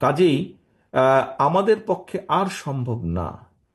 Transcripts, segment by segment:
কাজেই আমাদের পক্ষে আর সম্ভব না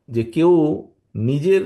যে কেউ নিজের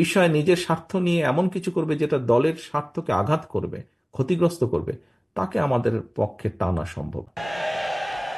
বিষয়, নিজের স্বার্থ নিয়ে এমন কিছু করবে যেটা দলের স্বার্থকে আঘাত করবে, ক্ষতিগ্রস্ত করবে। তাকে আমাদের পক্ষে টানা সম্ভব।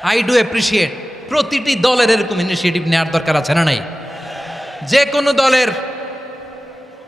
আই ডু অ্যাপ্রিসিয়েট প্রতিটি দলের এরকম ইনিশিয়েটিভ নেওয়ার দরকার আছে না নাই? যে কোনো দলের,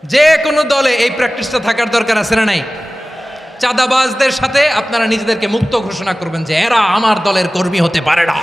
যে কোনো দলে এই প্র্যাকটিসটা থাকার দরকার আছে না নাই? চাঁদাবাজদের সাথে আপনারা নিজেদেরকে মুক্ত ঘোষণা করবেন যে এরা আমার দলের কর্মী হতে পারে না।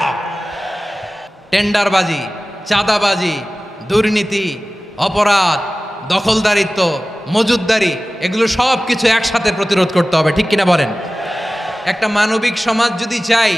টেন্ডারবাজি, চাঁদাবাজি, দুর্নীতি, অপরাধ, দখলদারিত্ব, মজুদদারি, এগুলো সব কিছু একসাথে প্রতিরোধ করতে হবে, ঠিক কিনা বলেন? একটা মানবিক সমাজ যদি চাই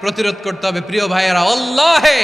প্রতিরোধ করতে হবে, প্রিয় ভাইয়েরা, আল্লাহে!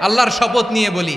আল্লাহর শপথ নিয়ে বলি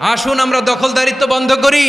আসুন আমরা দখলদারিত্ব বন্ধ করি।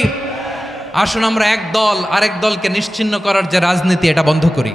আসুন আমরা এক দল আরেক দলকে নিশ্চিন্ন করার যে রাজনীতি, এটা বন্ধ করি।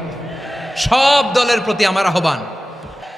সব দলের প্রতি আমার আহ্বান,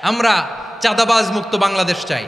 আমরা চাঁদাবাজ মুক্ত বাংলাদেশ চাই,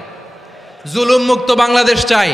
জুলুম মুক্ত বাংলাদেশ চাই,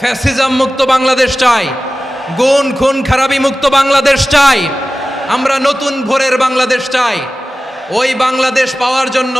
ফ্যাসিজম মুক্ত বাংলাদেশ চাই, গুণ খুন খারাপি মুক্ত বাংলাদেশ চাই, আমরা নতুন ভোরের বাংলাদেশ চাই। ওই বাংলাদেশ পাওয়ার জন্য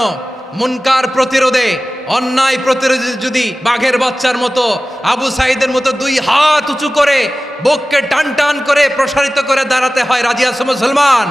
মুনকার প্রতিরোধে অন্যায় প্রতিরোধে যদি বাঘের বাচ্চার মতো, আবু সাইদের মতো দুই হাত উঁচু করে বককে টান টান করে প্রসারিত করে দাঁড়াতে হয়, রাজি আছে মুসলমান?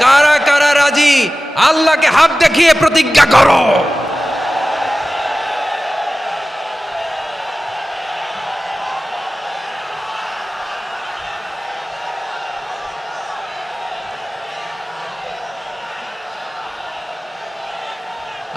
কারা কারা রাজি? আল্লাহকে হাত দেখিয়ে প্রতিজ্ঞা করো।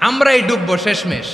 আমরাই ডুববো শেষমেশ।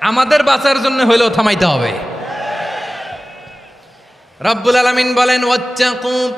আমাদের বাঁচার জন্য হইলেও থামাইতে হবে। রব্বুল আলামিন বলেন, ওয়াত্তাকু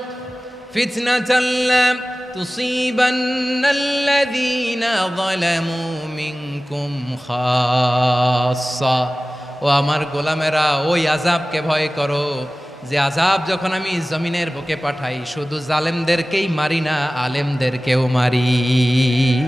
ফিতনাতাল লা তুসিবান্নাল্লাযীনা যালামু মিনকুম খাসসা। ও আমার গোলামেরা, ওই আযাবকে ভয় করো, যে আযাব যখন আমি জমিনের বুকে পাঠাই, শুধু জালেমদেরকেই মারি না, আলেমদেরকেও মারি।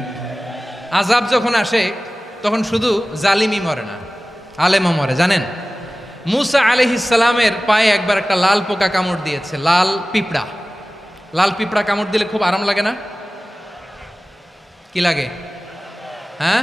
আজাব যখন আসে, তখন শুধু জালিমই মরে না, আলেমও মরে, জানেন? মুসা আলহিসালামের পায়ে একবার একটা লাল পোকা কামড় দিয়েছে, লাল পিঁপড়া। লাল পিঁপড়া কামড় দিলে খুব আরাম লাগে না? কি লাগে? হ্যাঁ?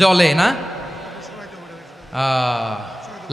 জলে না?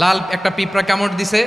লাল একটা পিঁপড়া কামড় দিছে।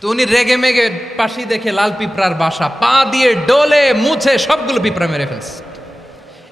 তো উনি রেগে মেগে পাশি দেখে লাল পিঁপড়ার বাসা, পা দিয়ে ডলে, মুছে সবগুলো পিঁপড়া মেরে ফেলছে।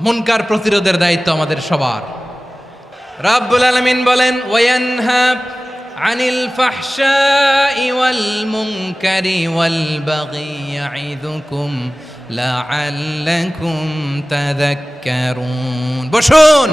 মুনকার প্রতিরোধের দায়িত্ব আমাদের সবার। রাব্বুল আলামিন বলেন আনিল বসুন।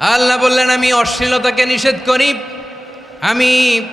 আল্লাহ বললেন, আমি অশ্লীলতাকে নিষেধ করি। আমি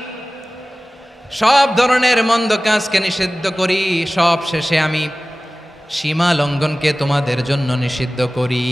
সব ধরনের মন্দ কাজকে নিষিদ্ধ করি। সব শেষে আমি সীমা লঙ্ঘনকে তোমাদের জন্য নিষিদ্ধ করি।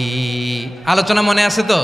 আলোচনা মনে আছে তো?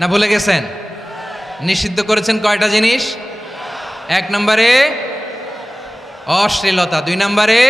না ভুলে গেছেন? নিষিদ্ধ করেছেন কয়টা জিনিস? এক নম্বরে অশ্লীলতা, দুই নম্বরে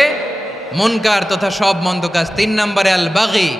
মনকার তথা সব মন্দ কাজ, তিন নম্বরে আল বাগি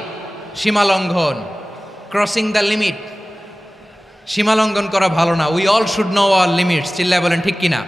সীমা লঙ্ঘন ক্রসিং দ্য লিমিট সীমা লঙ্ঘন করা ভালো না। We all should know all limits চিল্লায় বলেন ঠিক কিনা?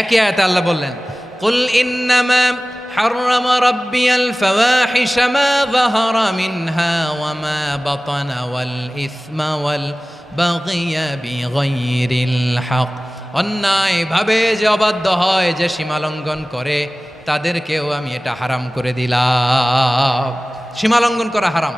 একই আয়াতে আল্লাহ বললেন, কুল ইন্নামা حرم ربي الفواحش ما ظهر منها وما بطن والإثم والبغي بغير الحق অন্যায় ভাবে যে অবাধ্য হয় যে সীমালঙ্ঘন করে তাদেরকেও আমি এটা হারাম করে দিলাম সীমালঙ্ঘন করা হারাম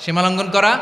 সীমালঙ্ঘন করা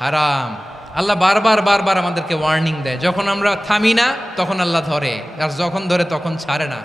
হারাম আল্লাহ বারবার বারবার আমাদেরকে ওয়ার্নিং দেয় যখন আমরা থামি না তখন আল্লাহ ধরে আর যখন ধরে তখন ছাড়ে না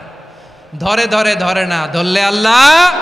ধরে ধরে ধরে না, ধরলে আল্লাহ।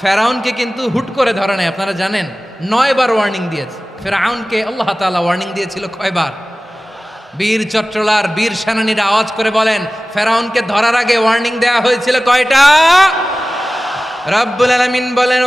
ফেরাউনকে কিন্তু হুট করে ধরে নাই, আপনারা জানেন। নয়বার ওয়ার্নিং দিয়েছে। ফেরাউনকে আল্লাহ তাআলা ওয়ার্নিং দিয়েছিল কয়বার? বীর চট্টলার বীর সেনানীরা আওয়াজ করে বলেন, ফেরাউনকে ধরার আগে ওয়ার্নিং দেওয়া হয়েছিল কয়টা? রব্বুল আলামিন বলেন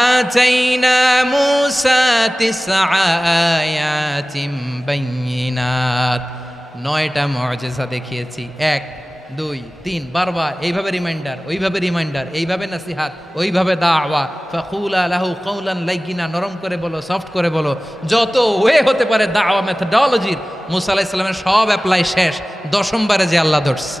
নয়টা মুআজিজা দেখিয়েছি। এক দুই, তিন, বারবার, এইভাবে রিমাইন্ডার ওইভাবে রিমাইন্ডার এইভাবে নাসিহাত, ওইভাবে দাওয়া। ফাকুলা লাহু কৌলান লাইগিনা, নরম করে বলো সফট করে বলো। যত ওয়ে হতে পারে দাওয়া মেথডোলজির মুসা আলাইহিস সালামের সব অ্যাপ্লাই শেষ। দশমবারে যে আল্লাহ ধরছে।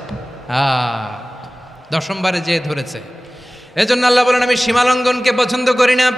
দশমবারে যে ধরেছে। এজন্য আল্লাহ বলেন, আমি সীমালঙ্ঘনকে পছন্দ করি না।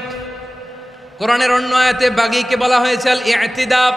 কোরআনের অন্য আয়াতে বাগিকে বলা হয়েছে আল ইতিদাব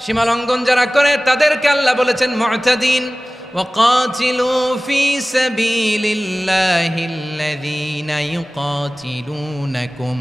সীমালঙ্ঘন যারা করে, তাদেরকে আল্লাহ বলেছেন, মুতাদিন। وقاتلوا في سبيل الله الذين يقاتلونكم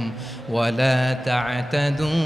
ولا تعتدوا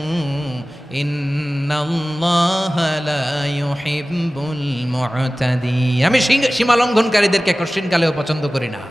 إن الله لا يحب المعتدين. আমি সীমা লঙ্ঘনকারীদেরকে কোশ্চিনকালেও পছন্দ করি না।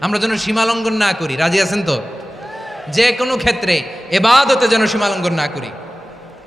আমরা যেন সীমা লঙ্ঘন না করি। রাজি আছেন তো? যে কোনো ক্ষেত্রে এবাদতে যেন সীমা লঙ্ঘন না করি।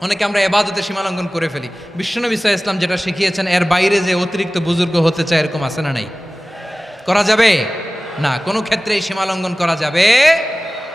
অনেকে আমরা এবাদতে সীমালঙ্ঘন করে ফেলি। বিশ্বনবী সাহা ইসলাম যেটা শিখিয়েছেন, এর বাইরে যে অতিরিক্ত বুজুর্গ হতে চায় এরকম আছে না নাই? করা যাবে? না, কোনো ক্ষেত্রেই সীমালঙ্ঘন করা যাবে।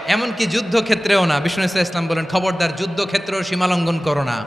এমনকি যুদ্ধক্ষেত্রেও না। বিষ্ণু ইসলাম বলেন, খবরদার, যুদ্ধক্ষেত্রেও সীমালঙ্ঘন করো না।